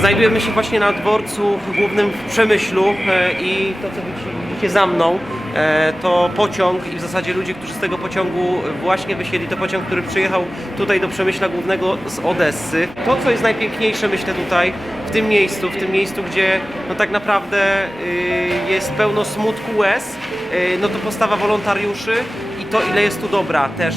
Znajdujemy się właśnie na dworcu głównym w Przemyślu e, i to, co widzicie- za mną, e, to pociąg i w zasadzie ludzie, którzy z tego pociągu właśnie wysiedli, to pociąg, który przyjechał tutaj do Przemyśla Głównego z Odessy. To, co jest najpiękniejsze, myślę tutaj, w tym miejscu, w tym miejscu, gdzie no tak naprawdę y, jest pełno smutku, łez, y, no to postawa wolontariuszy i to, ile jest tu dobra też,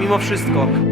mimo wszystko.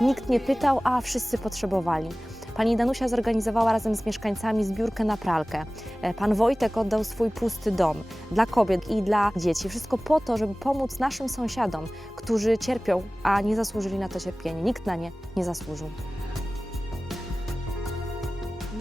Nikt nie pytał, a wszyscy potrzebowali. Pani Danusia zorganizowała razem z mieszkańcami zbiórkę na pralkę. E, Pan Wojtek oddał swój pusty dom dla kobiet i dla dzieci. Wszystko po to, żeby pomóc naszym sąsiadom, którzy cierpią, a nie zasłużyli na to cierpienie. Nikt na nie nie zasłużył.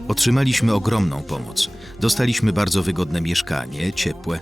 Otrzymaliśmy ogromną pomoc. Dostaliśmy bardzo wygodne mieszkanie, ciepłe.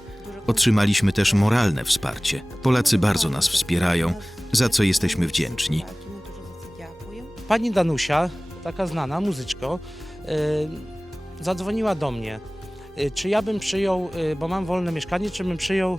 Otrzymaliśmy też moralne wsparcie. Polacy bardzo nas wspierają, za co jesteśmy wdzięczni. Pani Danusia, taka znana muzyczko, y, zadzwoniła do mnie, y, czy ja bym przyjął, y, bo mam wolne mieszkanie, czy bym przyjął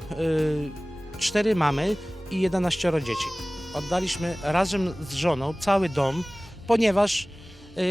cztery mamy i 11 dzieci. Oddaliśmy razem z żoną cały dom, ponieważ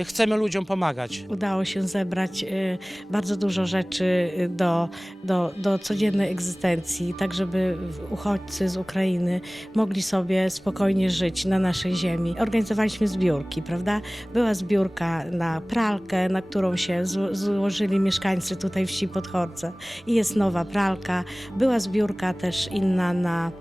chcemy ludziom pomagać. Udało się zebrać y, bardzo dużo rzeczy y, do, do, do codziennej egzystencji, tak żeby uchodźcy z Ukrainy mogli sobie spokojnie żyć na naszej ziemi. Organizowaliśmy zbiórki, prawda? Była zbiórka na pralkę, na którą się zło- złożyli mieszkańcy tutaj wsi Podchorce i jest nowa pralka. Była zbiórka też inna na,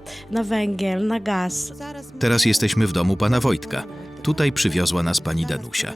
na węgiel, na gaz. Teraz jesteśmy w domu pana Wojtka Tutaj przywiozła nas pani Danusia.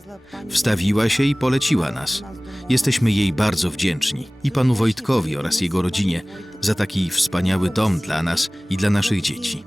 Wstawiła się i poleciła nas. Jesteśmy jej bardzo wdzięczni i panu Wojtkowi oraz jego rodzinie za taki wspaniały dom dla nas i dla naszych dzieci.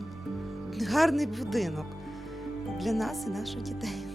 гарний будинок для нас і наших дітей.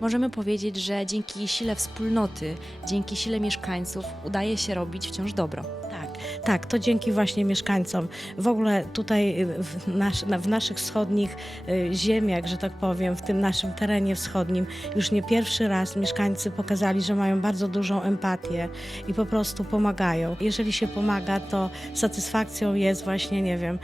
Możemy powiedzieć, że dzięki sile wspólnoty, dzięki sile mieszkańców udaje się robić wciąż dobro. Tak, tak, to dzięki właśnie mieszkańcom. W ogóle tutaj y, w, nas, w naszych wschodnich y, ziemiach, że tak powiem, w tym naszym terenie wschodnim, już nie pierwszy raz mieszkańcy pokazali, że mają bardzo dużą empatię i po prostu pomagają. Jeżeli się pomaga, to satysfakcją jest właśnie, nie wiem,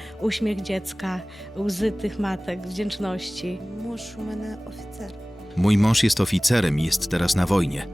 uśmiech dziecka, łzy tych matek, wdzięczności. Mąż u mnie oficer. Mój mąż jest oficerem i jest teraz na wojnie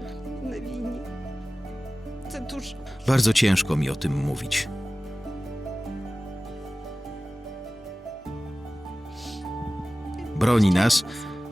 на війні. Це дуже Bardzo ciężko mi o tym mówić. Broni nas,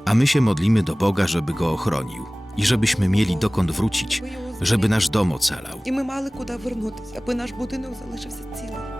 a my się modlimy do Boga, żeby go ochronił i żebyśmy mieli dokąd wrócić, żeby nasz dom ocalał. І ми мали куди вернутися, аби наш будинок залишився цілий.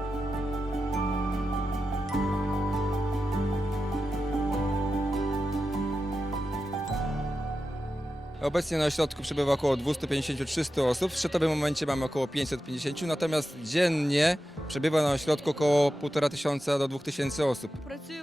Obecnie na ośrodku przebywa około 250-300 osób. W szczytowym momencie mamy około 550, natomiast dziennie przebywa na ośrodku około 1,5 tysiąca do 2000 osób.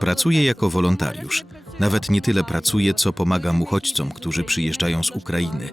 Pracuję jako wolontariusz. Nawet nie tyle pracuję, co pomagam uchodźcom, którzy przyjeżdżają z Ukrainy.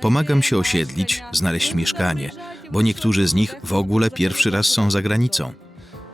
Pomagam się osiedlić, znaleźć mieszkanie, bo niektórzy z nich w ogóle pierwszy raz są za granicą.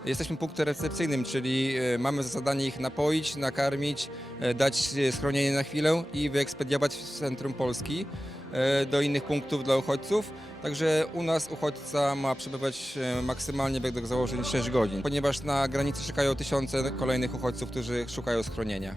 Jesteśmy punktem recepcyjnym, czyli e, mamy za zadanie ich napoić, nakarmić, e, dać e, schronienie na chwilę i wyekspediować w centrum Polski do innych punktów dla uchodźców. Także u nas uchodźca ma przebywać maksymalnie według założeń 6 godzin, ponieważ na granicy czekają tysiące kolejnych uchodźców, którzy szukają schronienia.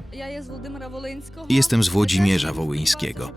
Jestem z Włodzimierza Wołyńskiego.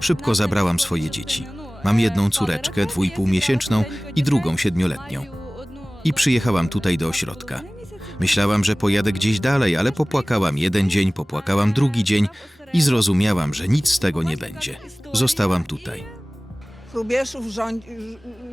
Szybko zabrałam swoje dzieci. Mam jedną córeczkę, dwójpółmiesięczną i drugą siedmioletnią. I przyjechałam tutaj do ośrodka. Myślałam, że pojadę gdzieś dalej, ale popłakałam jeden dzień, popłakałam drugi dzień i zrozumiałam, że nic z tego nie będzie. Zostałam tutaj. Hrubieszów rząd,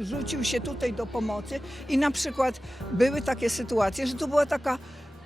rzucił się tutaj do pomocy i na przykład były takie sytuacje, że to była taka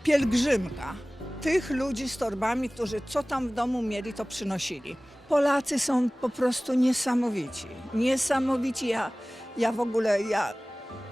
pielgrzymka tych ludzi z torbami, którzy co tam w domu mieli, to przynosili. Polacy są po prostu niesamowici. Niesamowici. Ja, ja w ogóle, ja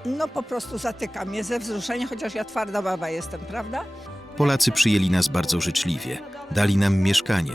no po prostu zatykam mnie ze wzruszenia, chociaż ja twarda baba jestem, prawda? Polacy przyjęli nas bardzo życzliwie. Dali nam mieszkanie.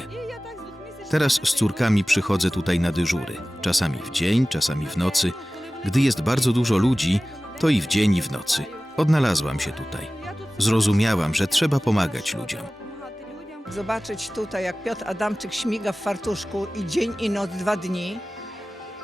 Teraz z córkami przychodzę tutaj na dyżury. Czasami w dzień, czasami w nocy. Gdy jest bardzo dużo ludzi, to i w dzień, i w nocy. Odnalazłam się tutaj. Zrozumiałam, że trzeba pomagać ludziom. Zobaczyć tutaj, jak Piotr Adamczyk śmiga w fartuszku i dzień i noc, dwa dni.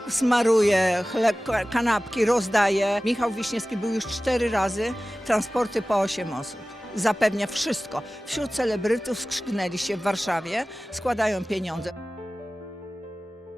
Smaruje chleb, kanapki, rozdaje. Michał Wiśniewski był już cztery razy, transporty po osiem osób. zapewnia wszystko. Wśród celebrytów skrzyknęli się w Warszawie, składają pieniądze.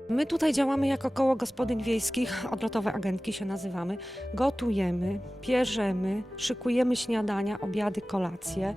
My tutaj działamy jako koło gospodyń wiejskich, odlotowe agentki się nazywamy. Gotujemy, pierzemy, szykujemy śniadania, obiady, kolacje.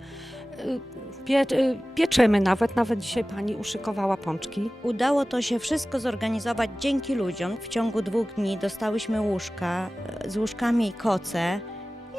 Y, Pie, y, pieczemy nawet, nawet dzisiaj pani uszykowała pączki. Udało to się wszystko zorganizować dzięki ludziom. W ciągu dwóch dni dostałyśmy łóżka, e, z łóżkami i koce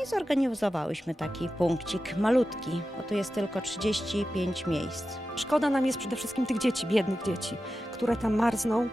i zorganizowałyśmy taki punkcik malutki, bo tu jest tylko 35 miejsc. Szkoda nam jest przede wszystkim tych dzieci, biednych dzieci, które tam marzną,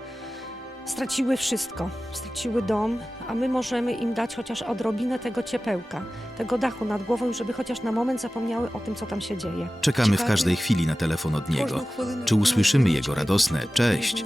straciły wszystko, straciły dom, a my możemy im dać chociaż odrobinę tego ciepełka, tego dachu nad głową, żeby chociaż na moment zapomniały o tym, co tam się dzieje. Czekamy w każdej chwili na telefon od niego. Czy usłyszymy jego radosne cześć?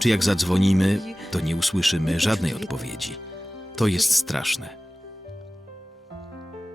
Czy jak zadzwonimy, to nie usłyszymy żadnej odpowiedzi? To jest straszne.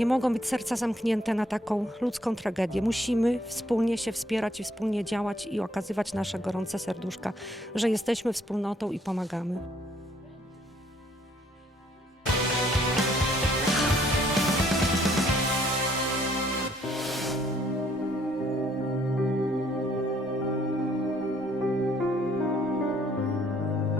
Nie mogą być serca zamknięte na taką ludzką tragedię. Musimy wspólnie się wspierać i wspólnie działać i okazywać nasze gorące serduszka, że jesteśmy wspólnotą i pomagamy.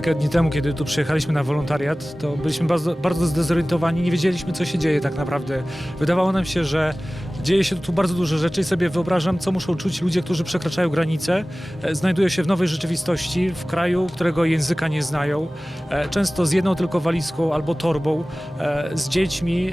Kilka dni temu, kiedy tu przyjechaliśmy na wolontariat, to byliśmy bardzo, bardzo zdezorientowani, nie wiedzieliśmy, co się dzieje tak naprawdę. Wydawało nam się, że dzieje się tu bardzo dużo rzeczy i sobie wyobrażam, co muszą czuć ludzie, którzy przekraczają granice, e, znajdują się w nowej rzeczywistości, w kraju, którego języka nie znają, e, często z jedną tylko walizką albo torbą, e, z dziećmi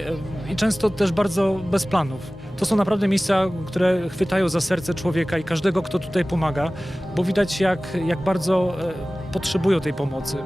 i często też bardzo bez planów. To są naprawdę miejsca, które chwytają za serce człowieka i każdego, kto tutaj pomaga, bo widać, jak, jak bardzo e, potrzebują tej pomocy.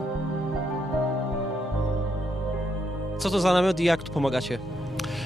Co to za namiot i jak tu pomagacie?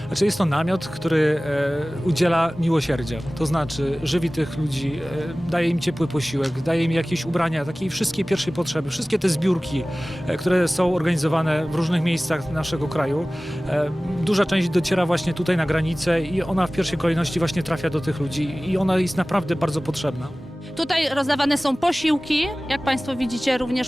Znaczy jest to namiot, który e, udziela miłosierdzia. To znaczy żywi tych ludzi, e, daje im ciepły posiłek, daje im jakieś ubrania, takie wszystkie pierwsze potrzeby, wszystkie te zbiórki, e, które są organizowane w różnych miejscach naszego kraju. E, duża część dociera właśnie tutaj na granicę i ona w pierwszej kolejności właśnie trafia do tych ludzi i ona jest naprawdę bardzo potrzebna. Tutaj rozdawane są posiłki, jak Państwo widzicie, również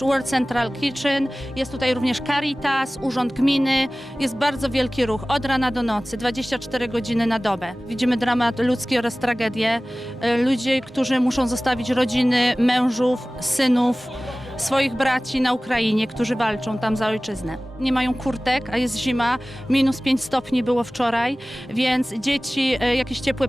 World Central Kitchen, jest tutaj również Caritas, Urząd Gminy, jest bardzo wielki ruch od rana do nocy, 24 godziny na dobę. Widzimy dramat ludzki oraz tragedię. E, Ludzie, którzy muszą zostawić rodziny, mężów, synów, swoich braci na Ukrainie, którzy walczą tam za ojczyznę. Nie mają kurtek, a jest zima, minus 5 stopni było wczoraj, więc dzieci, e, jakieś ciepłe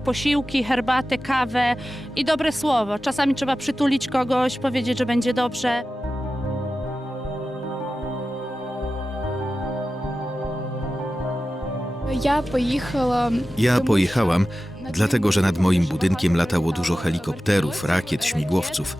posiłki, herbatę, kawę i dobre słowo. Czasami trzeba przytulić kogoś, powiedzieć, że będzie dobrze. Ja pojechała. Ja pojechałam, dlatego że nad moim budynkiem latało dużo helikopterów, rakiet, śmigłowców.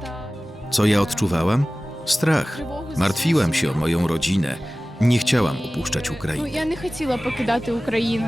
Co ja odczuwałam? Strach. Martwiłam się o moją rodzinę. Nie chciałam opuszczać Ну, Ukrainy. я не хотіла покидати Україну.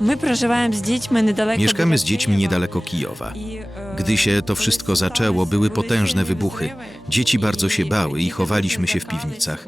Ми проживаємо з дітьми недалеко. Mieszkamy z dziećmi niedaleko Kijowa. Gdy się to wszystko zaczęło, były potężne wybuchy. Dzieci bardzo się bały i chowaliśmy się w piwnicach.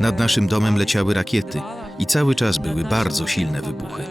Nad naszym domem leciały rakiety i cały czas były bardzo silne wybuchy.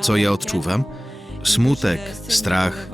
Co ja odczuwam? Smutek, strach.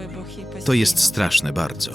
To jest straszne bardzo.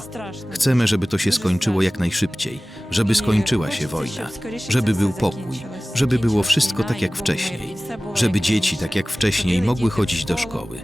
Chcemy, żeby to się skończyło jak najszybciej, żeby skończyła się wojna, żeby był pokój, żeby było wszystko tak jak wcześniej, żeby dzieci tak jak wcześniej mogły chodzić do szkoły.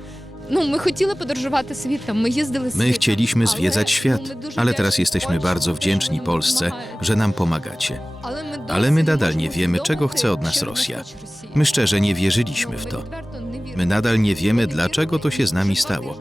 Ну, ми хотіли подорожувати світом. Ми їздили My світом. chcieliśmy Але, zwiedzać świat, ну, ми дуже ale teraz вдячні jesteśmy Польщі, bardzo що wdzięczni Польща Polsce, допомагає. że nam pomagacie. Але ми, досі Ale my не nadal можемо nie wiemy, czego chce od nas усвідомити, Rosja. що робить Росія. My szczerze nie wierzyliśmy w Ми to. відверто не віримо. My nadal nie wiemy, dlaczego to się z nami stało.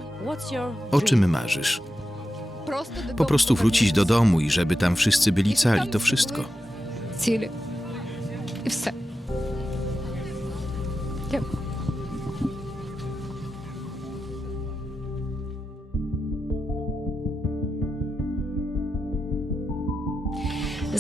O czym marzysz? Po prostu wrócić do domu i żeby tam wszyscy byli cali, to wszystko. Cili. I wszystko.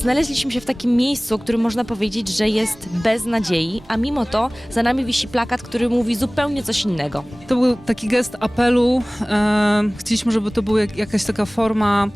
Znaleźliśmy się w takim miejscu, o którym można powiedzieć, że jest bez nadziei, a mimo to za nami wisi plakat, który mówi zupełnie coś innego. To był taki gest apelu. E, chcieliśmy, żeby to była jak, jakaś taka forma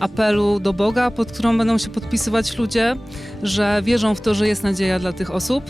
apelu do Boga, pod którą będą się podpisywać ludzie, że wierzą w to, że jest nadzieja dla tych osób.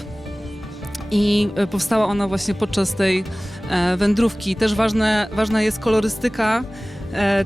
I e, powstała ona właśnie podczas tej e, wędrówki. Też ważne, ważna jest kolorystyka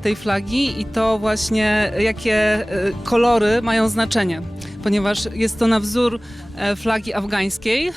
tej flagi i to właśnie jakie e, kolory mają znaczenie. ponieważ jest to na wzór e, flagi afgańskiej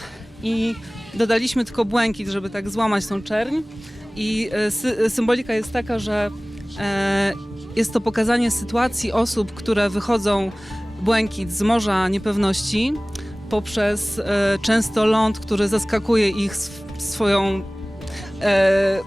i dodaliśmy tylko błękit, żeby tak złamać tą czerń. I e, sy- symbolika jest taka, że e, jest to pokazanie sytuacji osób, które wychodzą błękit z morza niepewności poprzez e, często ląd, który zaskakuje ich sw- swoją e,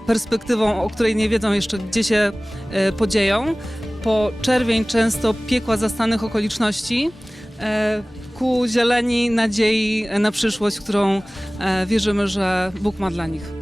perspektywą, o której nie wiedzą jeszcze, gdzie się e, podzieją. Po czerwień często piekła zastanych okoliczności, e, ku zieleni nadziei na przyszłość, którą e, wierzymy, że Bóg ma dla nich.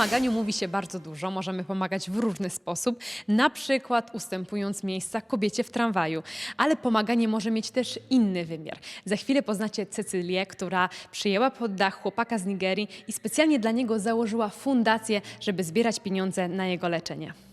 Pomaganiu mówi się bardzo dużo, możemy pomagać w różny sposób, na przykład ustępując miejsca kobiecie w tramwaju, ale pomaganie może mieć też inny wymiar. Za chwilę poznacie Cecylię, która przyjęła pod dach chłopaka z Nigerii i specjalnie dla niego założyła fundację, żeby zbierać pieniądze na jego leczenie.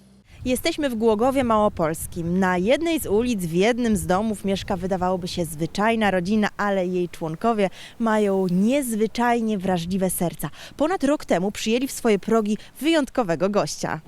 Jesteśmy w Głogowie Małopolskim. Na jednej z ulic, w jednym z domów mieszka wydawałoby się zwyczajna rodzina, ale jej członkowie mają niezwyczajnie wrażliwe serca. Ponad rok temu przyjęli w swoje progi wyjątkowego gościa.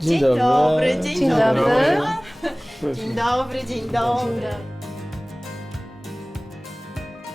Dzień dobry. dzień, Dzień dobry. dobry. Dzień dobry, dzień dobry.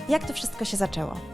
Jak to wszystko się zaczęło?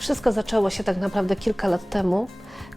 Wszystko zaczęło się tak naprawdę kilka lat temu,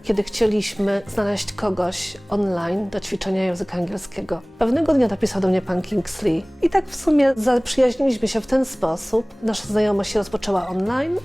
kiedy chcieliśmy znaleźć kogoś online do ćwiczenia języka angielskiego. Pewnego dnia napisał do mnie pan Kingsley i tak w sumie zaprzyjaźniliśmy się w ten sposób. Nasza znajomość się rozpoczęła online,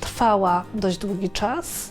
trwała dość długi czas,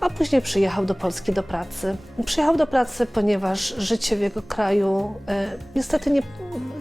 a później przyjechał do Polski do pracy. Przyjechał do pracy, ponieważ życie w jego kraju e, niestety nie,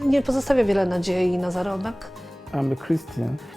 nie pozostawia wiele nadziei na zarobek.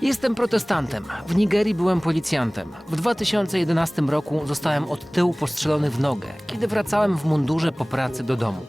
Jestem protestantem. W Nigerii byłem policjantem. W 2011 roku zostałem od tyłu postrzelony w nogę, kiedy wracałem w mundurze po pracy do domu.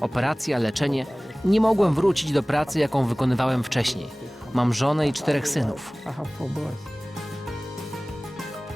Operacja, leczenie. Nie mogłem wrócić do pracy, jaką wykonywałem wcześniej. Mam żonę i czterech synów.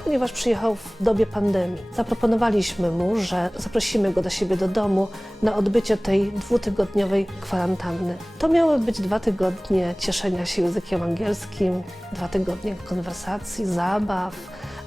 Ponieważ przyjechał w dobie pandemii. Zaproponowaliśmy mu, że zaprosimy go do siebie do domu na odbycie tej dwutygodniowej kwarantanny. To miały być dwa tygodnie cieszenia się językiem angielskim, dwa tygodnie konwersacji, zabaw,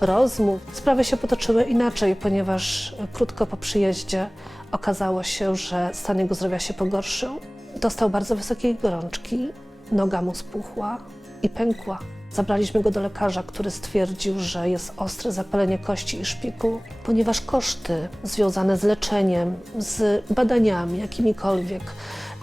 rozmów. Sprawy się potoczyły inaczej, ponieważ krótko po przyjeździe okazało się, że stan jego zdrowia się pogorszył. Dostał bardzo wysokiej gorączki, noga mu spuchła i pękła. Zabraliśmy go do lekarza, który stwierdził, że jest ostre zapalenie kości i szpiku, ponieważ koszty związane z leczeniem, z badaniami jakimikolwiek,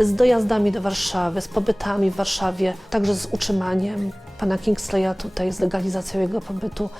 z dojazdami do Warszawy, z pobytami w Warszawie, także z utrzymaniem pana Kingsleya tutaj, z legalizacją jego pobytu,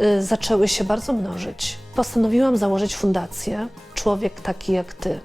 y, zaczęły się bardzo mnożyć. Postanowiłam założyć fundację Człowiek taki jak ty.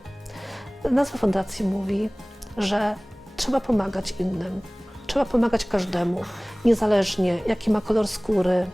Nazwa fundacji mówi, że trzeba pomagać innym. Trzeba pomagać każdemu, niezależnie jaki ma kolor skóry,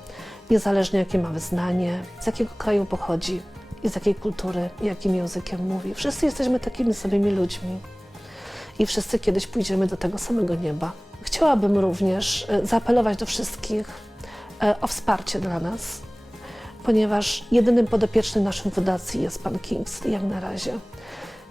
niezależnie jakie ma wyznanie, z jakiego kraju pochodzi i z jakiej kultury, jakim językiem mówi. Wszyscy jesteśmy takimi samymi ludźmi i wszyscy kiedyś pójdziemy do tego samego nieba. Chciałabym również e, zaapelować do wszystkich e, o wsparcie dla nas, ponieważ jedynym podopiecznym naszym fundacji jest pan Kingsley jak na razie.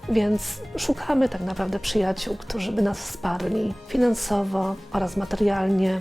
Więc szukamy tak naprawdę przyjaciół, którzy by nas wsparli finansowo oraz materialnie,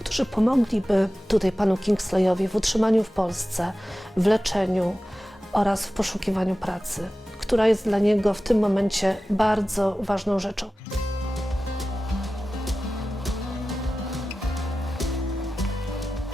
którzy pomogliby tutaj panu Kingsleyowi w utrzymaniu w Polsce, w leczeniu oraz w poszukiwaniu pracy, która jest dla niego w tym momencie bardzo ważną rzeczą.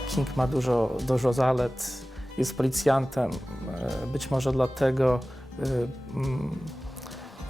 King ma dużo, dużo zalet, jest policjantem, e, być może dlatego e,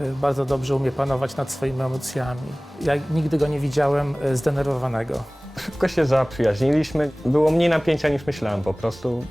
bardzo dobrze umie panować nad swoimi emocjami. Ja nigdy go nie widziałem e, zdenerwowanego. Szybko się zaprzyjaźniliśmy. Było mniej napięcia niż myślałem po prostu.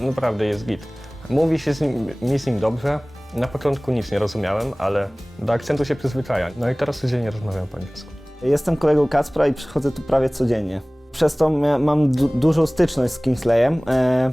Naprawdę jest git. Mówi się z nim, mi z nim dobrze. Na początku nic nie rozumiałem, ale do akcentu się przyzwyczaja. No i teraz codziennie rozmawiam po angielsku. Jestem kolegą Kacpra i przychodzę tu prawie codziennie. Przez to mam du- dużą styczność z Kingsleyem. E,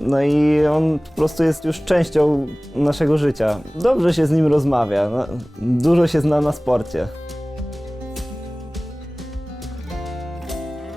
no i on po prostu jest już częścią naszego życia. Dobrze się z nim rozmawia, no, dużo się zna na sporcie.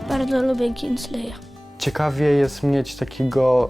Bardzo lubię Kingsleya. Ciekawie jest mieć takiego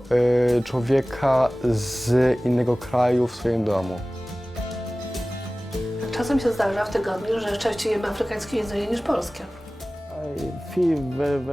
y, człowieka z innego kraju w swoim domu. Czasem się zdarza w tygodniu, że częściej jemy afrykańskie jedzenie niż polskie.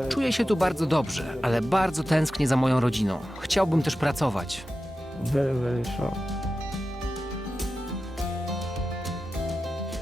Czuję się tu bardzo dobrze, ale bardzo tęsknię za moją rodziną. Chciałbym też pracować.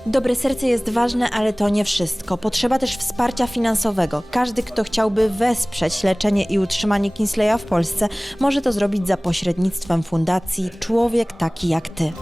Dobre serce jest ważne, ale to nie wszystko. Potrzeba też wsparcia finansowego. Każdy, kto chciałby wesprzeć leczenie i utrzymanie Kingsleya w Polsce, może to zrobić za pośrednictwem fundacji Człowiek taki jak ty.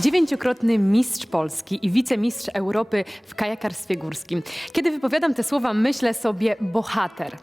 Dziewięciokrotny mistrz Polski i wicemistrz Europy w kajakarstwie górskim. Kiedy wypowiadam te słowa, myślę sobie bohater.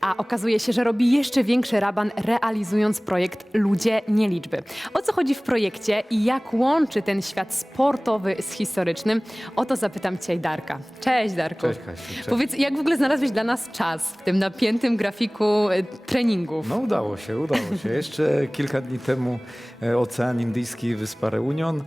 A okazuje się, że robi jeszcze większy raban, realizując projekt Ludzie nie liczby. O co chodzi w projekcie i jak łączy ten świat sportowy z historycznym? O to zapytam Cię Darka. Cześć Darku. Cześć Kasiu, cześć. Powiedz, jak w ogóle znalazłeś dla nas czas w tym napiętym grafiku e, treningów? No udało się, udało się. Jeszcze kilka dni temu e, Ocean Indyjski, Wyspa Reunion,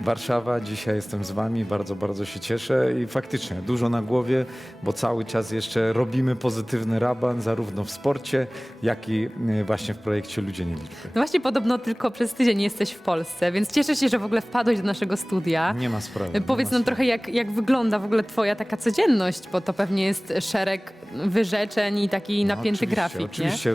Warszawa, dzisiaj jestem z Wami, bardzo, bardzo się cieszę i faktycznie dużo na głowie, bo cały czas jeszcze robimy pozytywny raban zarówno w sporcie, jak i e, właśnie w projekcie Ludzie nie liczby. No właśnie podobno tylko przez tydzień jesteś w Polsce, więc cieszę się, że w ogóle wpadłeś do naszego studia. Nie ma sprawy. Powiedz nam trochę, jak, jak wygląda w ogóle twoja taka codzienność, bo to pewnie jest szereg wyrzeczeń i taki No, napięty oczywiście, grafik, Oczywiście,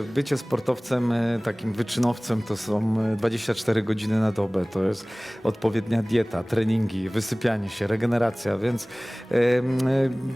bycie sportowcem, e, takim wyczynowcem to są e, 24 godziny na dobę. To jest odpowiednia dieta, treningi, wysypianie się, regeneracja, więc e,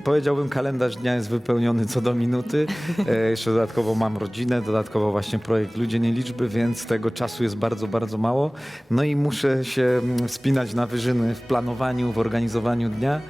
powiedziałbym kalendarz dnia jest wypełniony co do minuty. E, jeszcze dodatkowo mam rodzinę, dodatkowo właśnie projekt Ludzie nie liczby, więc tego czasu jest bardzo, bardzo mało. No i muszę się mm, wspinać na wyżyny w planowaniu, w organizowaniu dnia.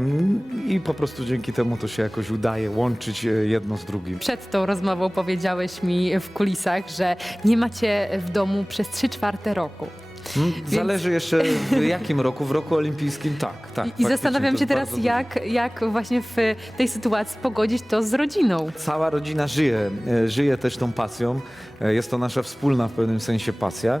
I po prostu dzięki temu to się jakoś udaje łączyć e, jedno z drugim. Przed tą rozmową powiedziałeś mi w kulisach, że nie macie w domu przez 3 czwarte roku. Mm, Zależy jeszcze w jakim roku, w roku olimpijskim tak. tak I, zastanawiam się teraz, jak, jak właśnie w tej sytuacji pogodzić to z rodziną. Cała rodzina żyje, e, żyje też tą pasją. E, Jest to nasza wspólna w pewnym sensie pasja.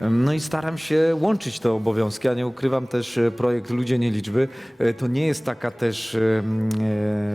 No i staram się łączyć te obowiązki, a nie ukrywam też e, projekt Ludzie nie liczby. To nie jest taka też,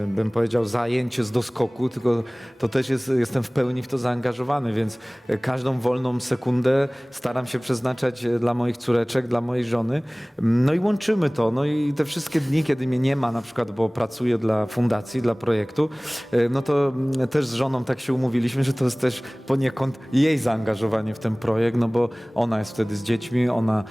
bym powiedział, zajęcie z doskoku, tylko to też jest, jestem w pełni w to zaangażowany, więc każdą wolną sekundę staram się przeznaczać dla moich córeczek, dla mojej żony. No i łączymy to. No i te wszystkie dni, kiedy mnie nie ma, na przykład, bo pracuję dla fundacji, dla projektu, e, no to mm, też z żoną tak się umówiliśmy, że to jest też poniekąd jej zaangażowanie w ten projekt, no bo ona jest wtedy z dziećmi, ona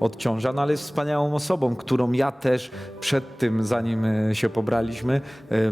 odciąża, no ale jest wspaniałą osobą, którą ja też przed tym, zanim e, się pobraliśmy,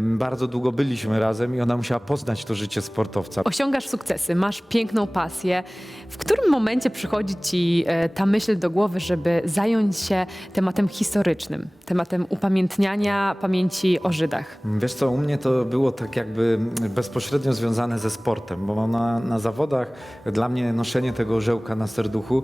bardzo długo byliśmy razem i ona musiała poznać to życie sportowca. Osiągasz sukcesy, masz piękną pasję. W którym momencie przychodzi ci e, ta myśl do głowy, żeby zająć się tematem historycznym, tematem upamiętniania pamięci o Żydach? Wiesz co, u mnie to było tak jakby bezpośrednio związane ze sportem, bo na, na zawodach dla mnie noszenie tego orzełka na serduchu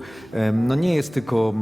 no nie jest tylko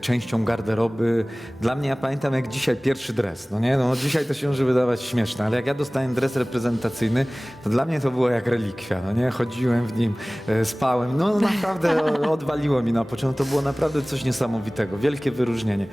częścią garderoby. Dla mnie, ja pamiętam jak dzisiaj pierwszy dres, no nie? No dzisiaj to się może wydawać śmieszne, ale jak ja dostałem dres reprezentacyjny, to dla mnie to było jak relikwia, no nie? Chodziłem w nim, e, spałem, no naprawdę odwaliło mi na początku, to było naprawdę coś niesamowitego, wielkie wyróżnienie.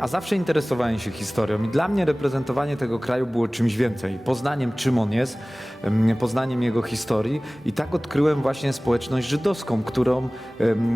A zawsze interesowałem się historią i dla mnie reprezentowanie tego kraju było czymś więcej. Poznaniem, czym on jest, em, poznaniem jego historii i tak odkryłem właśnie społeczność żydowską, którą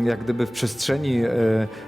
jak gdyby w przestrzeni e,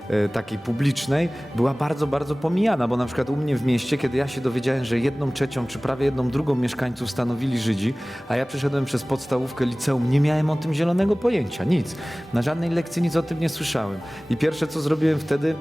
e, takiej publicznej była bardzo, bardzo pomijana, bo na przykład u mnie w mieście, kiedy ja się dowiedziałem, że jedną trzecią czy prawie jedną drugą mieszkańców stanowili Żydzi, a ja przeszedłem przez podstawówkę liceum, nie miałem o tym zielonego pojęcia, nic. Na żadnej lekcji nic o tym nie słyszałem. I pierwsze co zrobiłem wtedy,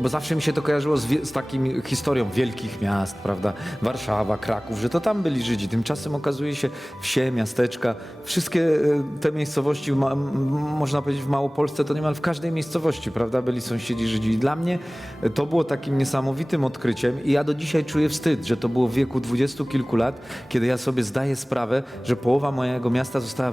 bo zawsze mi się to kojarzyło z, z takim historią wielkich miast, prawda? Warszawa, Kraków, że to tam byli Żydzi. Tymczasem okazuje się wsie, miasteczka, wszystkie e, te miejscowości, ma, można powiedzieć w Małopolsce, to niemal w każdej miejscowości, prawda? Byli sąsiedzi Żydzi. I dla mnie e, to było takim niesamowitym odkryciem i ja do dzisiaj czuję wstyd, że to było w wieku dwudziestu kilku lat, kiedy ja sobie zdaję sprawę, że połowa mojego miasta została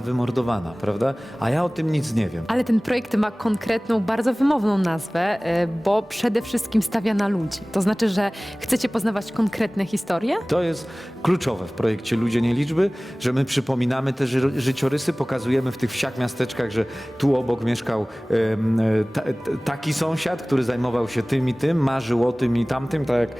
wymordowana, prawda? A ja o tym nic nie wiem. Ale ten projekt ma konkretną, bardzo wymowną nazwę, e, bo przede wszystkim stawia na ludzi. To znaczy, że chcecie poznawać konkretne historie? To jest kluczowe w projekcie Ludzie nie liczby, że my przypominamy te ży- życiorysy, pokazujemy w tych wsiach, miasteczkach, że tu obok mieszkał em, ta, t- taki sąsiad, który zajmował się tym i tym, marzył o tym i tamtym, tak jak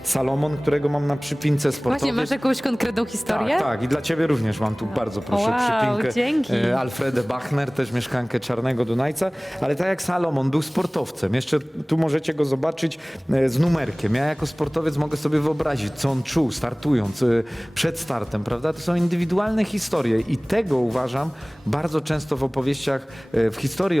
Salomon, którego mam na przypince sportowej. Właśnie, masz jakąś konkretną historię? Tak, tak. I dla ciebie również mam tu bardzo proszę Wow, przypinkę. dzięki. e, Alfredę Bachner, też mieszkankę Czarnego Dunajca. Ale tak jak Salomon był sportowcem, jeszcze tu możecie go zobaczyć e, z numerkiem. Ja jako sportowiec mogę sobie wyobrazić, co on czuł startując, e, przed startem, prawda? To są indywidualne historie i tego uważam bardzo często w opowieściach, e, w historii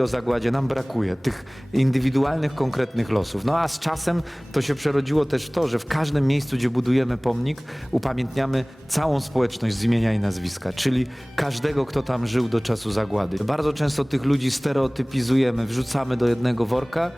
o zagładzie nam brakuje, tych indywidualnych, konkretnych losów. No a z czasem to się przerodziło też w to, że w każdym miejscu, gdzie budujemy pomnik, upamiętniamy całą społeczność z imienia i nazwiska, czyli każdego, kto tam żył do czasu zagłady. Bardzo często tych ludzi stereotypizujemy, wrzucamy do jednego worka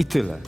i tyle.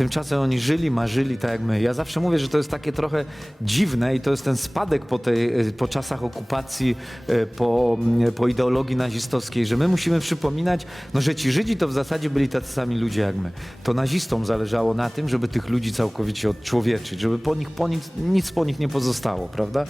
Tymczasem oni żyli, marzyli tak jak my. Ja zawsze mówię, że to jest takie trochę dziwne i to jest ten spadek po, tej, e, po czasach okupacji, e, po, mm, po ideologii nazistowskiej, że my musimy przypominać, no, że ci Żydzi to w zasadzie byli tacy sami ludzie jak my. To nazistom zależało na tym, żeby tych ludzi całkowicie odczłowieczyć, żeby po nich po nic, nic po nich nie pozostało, prawda?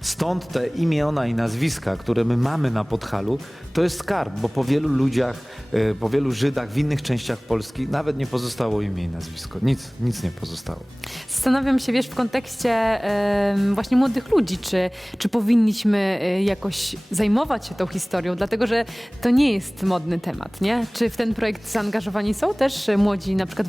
Stąd te imiona i nazwiska, które my mamy na Podhalu, to jest skarb, bo po wielu ludziach, e, po wielu Żydach w innych częściach Polski nawet nie pozostało imię i nazwisko. Nic, nic nie pozostało. Zastanawiam się, wiesz, w kontekście em, właśnie młodych ludzi, czy, czy powinniśmy y, jakoś zajmować się tą historią, dlatego że to nie jest modny temat, nie? Czy w ten projekt zaangażowani są też y, młodzi, na przykład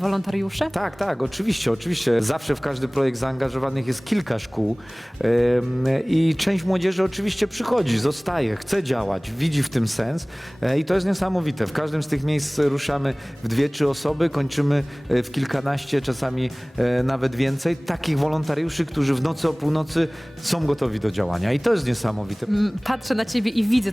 wolontariusze? Tak, tak, oczywiście, oczywiście. Zawsze w każdy projekt zaangażowanych jest kilka szkół em, i część młodzieży oczywiście przychodzi, zostaje, chce działać, widzi w tym sens e, i to jest niesamowite. W każdym z tych miejsc ruszamy w dwie, trzy osoby, kończymy e, w kilkanaście, czasami e, nawet więcej, takich wolontariuszy, którzy w nocy o północy są gotowi do działania i to jest niesamowite. Mm, Patrzę na ciebie i widzę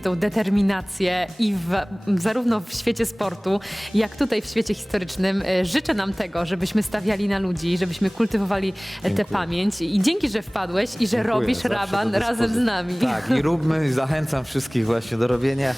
tą determinację i w, zarówno w świecie sportu, jak tutaj w świecie historycznym. E, Życzę nam tego, żebyśmy stawiali na ludzi, żebyśmy kultywowali e, tę Dziękuję. pamięć i dzięki, że wpadłeś i że Dziękuję, robisz zawsze raban razem z nami. Tak, i róbmy, zachęcam wszystkich właśnie do robienia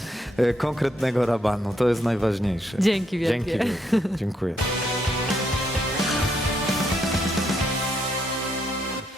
konkretnego rabanu. To jest najważniejsze. Dzięki wielkie. Dzięki wielkie. Dziękuję.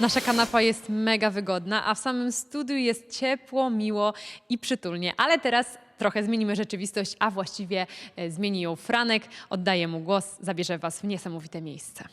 Nasza kanapa jest mega wygodna, a w samym studiu jest ciepło, miło i przytulnie. Ale teraz trochę zmienimy rzeczywistość, a właściwie e, zmieni ją Franek. Oddaję mu głos, zabierze Was w niesamowite miejsce.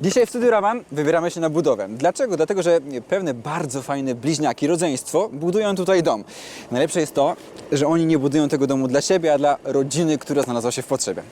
Dzisiaj w Studiu Raman wybieramy się na budowę. Dlaczego? Dlatego, że pewne bardzo fajne bliźniaki, rodzeństwo budują tutaj dom. Najlepsze jest to, że oni nie budują tego domu dla siebie, a dla rodziny, która znalazła się w potrzebie.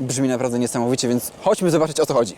Brzmi naprawdę niesamowicie, więc chodźmy zobaczyć o co chodzi.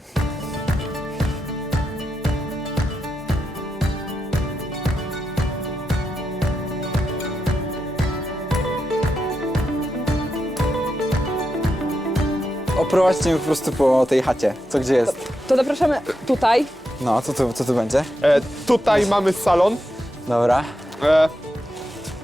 Oprowadźcie mnie po prostu po tej chacie. Co gdzie jest? To zapraszamy tutaj. No, co tu, co tu będzie? E, tutaj mamy salon. Dobra. E,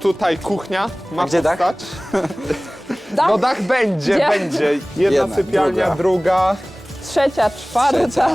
tutaj kuchnia ma gdzie dach? powstać. No dach będzie, Gdzie? będzie. Jedna, Jedna, sypialnia, druga. druga. Trzecia, czwarta. Trzecia.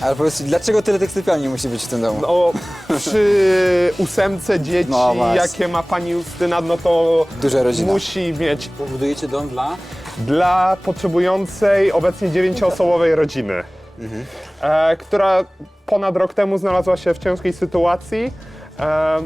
Ale powiedzcie, dlaczego tyle tych sypialni musi być w tym domu? No, przy ósemce dzieci, No właśnie. jakie ma pani Justyna, no to Duża rodzina. musi mieć Budujecie dom dla? Dla potrzebującej obecnie dziewięcioosobowej rodziny, e, która ponad rok temu znalazła się w ciężkiej sytuacji. E,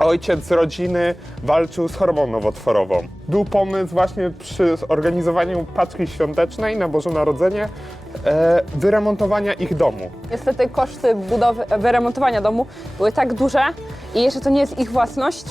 ojciec rodziny walczył z chorobą nowotworową. Był pomysł właśnie przy zorganizowaniu paczki świątecznej na Boże Narodzenie e, wyremontowania ich domu. Niestety koszty budowy, wyremontowania domu były tak duże i jeszcze to nie jest ich własność.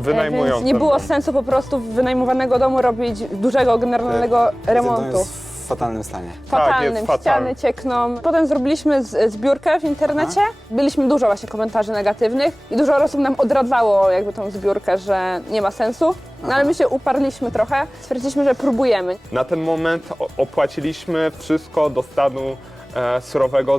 e, Wynajmują Więc nie ten było dom. sensu po prostu wynajmowanego domu robić dużego, generalnego remontu. jest w fatalnym stanie. Fatalnym, jest fatalny. ściany ciekną. Potem zrobiliśmy z, zbiórkę w internecie. Byliśmy dużo właśnie komentarzy negatywnych i dużo osób nam odradzało jakby tą zbiórkę, że nie ma sensu. No ale my się uparliśmy trochę, stwierdziliśmy, że próbujemy. Na ten moment o- opłaciliśmy wszystko do stanu e, surowego,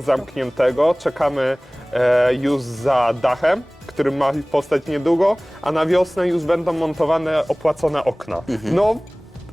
zamkniętego. Czekamy e, już za dachem, który ma powstać niedługo, a na wiosnę już będą montowane opłacone okna. No,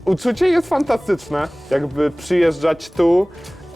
uczucie jest fantastyczne, jakby przyjeżdżać tu,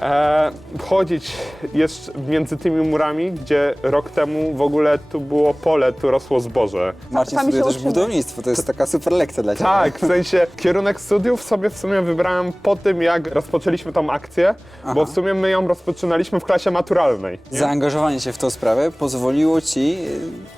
e, chodzić jeszcze między tymi murami, gdzie rok temu w ogóle tu było pole, tu rosło zboże. Marcin Sami studiuje się też uczymy. budownictwo, to jest taka super lekcja dla Ciebie. Tak, w sensie kierunek studiów sobie w sumie wybrałem po tym, jak rozpoczęliśmy tą akcję, bo w sumie my ją rozpoczynaliśmy w klasie maturalnej. nie? Zaangażowanie się w tą sprawę pozwoliło Ci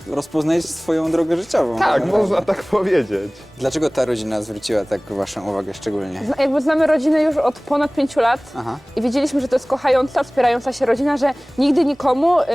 y, rozpoznać swoją drogę życiową. Tak, Naprawdę. można tak powiedzieć. Dlaczego ta rodzina zwróciła tak Waszą uwagę szczególnie? Zna- Jakby znamy rodzinę już od ponad pięciu lat Aha. i wiedzieliśmy, że to jest kochająca, wspierająca się rodzina, że nigdy nikomu y,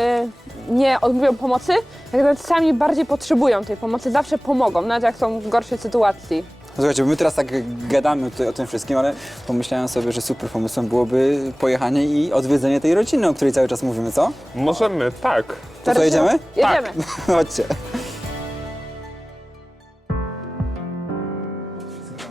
nie odmówią pomocy, jak nawet sami bardziej potrzebują tej pomocy, zawsze pomogą, nawet jak są w gorszej sytuacji. Słuchajcie, bo my teraz tak gadamy tutaj o tym wszystkim, ale pomyślałem sobie, że super pomysłem byłoby pojechanie i odwiedzenie tej rodziny, o której cały czas mówimy, co? Możemy, tak. To co, jedziemy? Jedziemy. Chodźcie.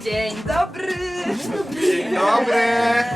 Dzień dobry! Dzień dobry!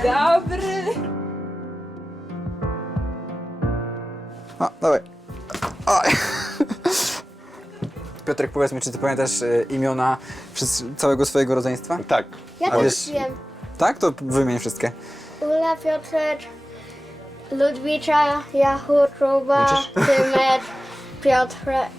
Dobry! O, dawaj. Oj. Piotrek, powiedz mi, czy ty pamiętasz e, imiona przez całego swojego rodzeństwa? Tak. Ja A też wiesz- wiem. Tak? To wymień wszystkie. Ula, Piotrek, Ludwicza, Jachur, Ruba, Liczysz? Tymek, Piotrek,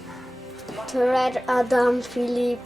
Turek, Adam, Filip.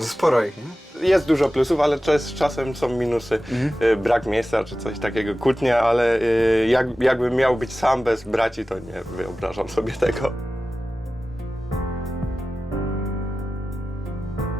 Sporo ich, nie? Jest dużo plusów, ale czas, czasem są minusy. Y, Brak miejsca czy coś takiego, kłótnie, ale y, jak, jakbym miał być sam bez braci, to nie wyobrażam sobie tego.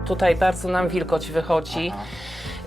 Tutaj bardzo nam wilgoć wychodzi.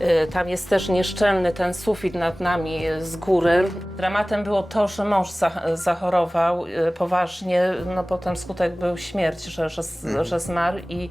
Y, Tam jest też nieszczelny ten sufit nad nami y, z góry. Dramatem było to, że mąż za- zachorował y, poważnie, no potem skutek był śmierć, że, że, s- Mhm. że zmarł i,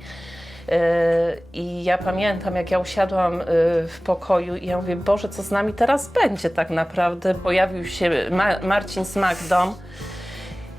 i ja pamiętam, jak ja usiadłam y, w pokoju i ja mówię, Boże, co z nami teraz będzie tak naprawdę? Pojawił się Ma- Marcin z Magdą.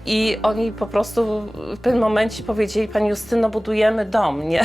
I oni po prostu w pewnym momencie powiedzieli, Pani Justyno, budujemy dom, nie?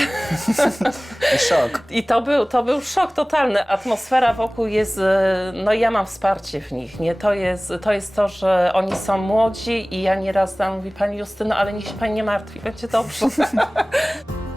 Szok. I to był, to był szok totalny. Atmosfera wokół jest, e, no ja mam wsparcie w nich, nie? To jest, to jest to, że oni są młodzi i ja nieraz tam mówię, Pani Justyno, ale niech się Pani nie martwi, będzie dobrze.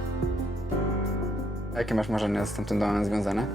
A jakie masz marzenia z tamtym domem związane?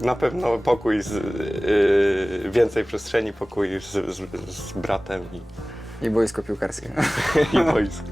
Na pewno pokój, z, y, więcej przestrzeni, pokój z, z, z bratem i, I boisko piłkarskie. i boisko.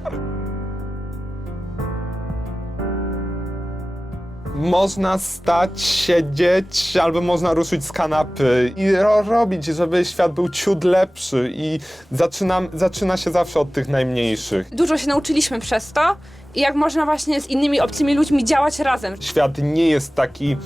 Można stać, siedzieć, albo można ruszyć z kanapy i ro robić, żeby świat był ciut lepszy i zaczyna, zaczyna się zawsze od tych najmniejszych. Dużo się nauczyliśmy przez to i jak można właśnie z innymi obcymi ludźmi działać razem. Świat nie jest taki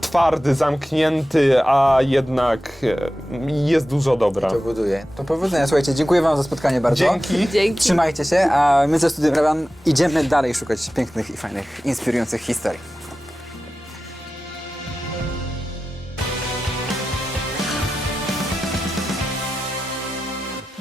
twardy, zamknięty, a jednak e, jest dużo dobra. To buduje. To powodzenia. Słuchajcie, dziękuję wam za spotkanie bardzo. Dzięki. Dzięki. Trzymajcie się, a my ze Studiem Raban idziemy dalej szukać pięknych i fajnych, inspirujących historii.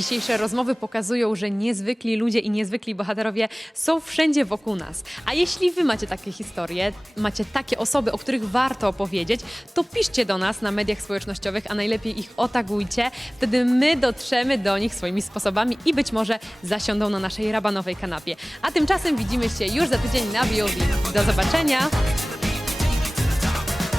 Dzisiejsze rozmowy pokazują, że niezwykli ludzie i niezwykli bohaterowie są wszędzie wokół nas. A jeśli wy macie takie historie, macie takie osoby, o których warto opowiedzieć, to piszcie do nas na mediach społecznościowych, a najlepiej ich otagujcie. Wtedy my dotrzemy do nich swoimi sposobami i być może zasiądą na naszej rabanowej kanapie. A tymczasem widzimy się już za tydzień na VOD. Do zobaczenia!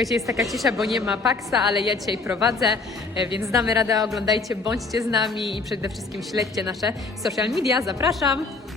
Słuchajcie, jest taka cisza, bo nie ma Paxa, ale ja dzisiaj prowadzę, e, więc damy radę, oglądajcie, bądźcie z nami i przede wszystkim śledźcie nasze social media. Zapraszam!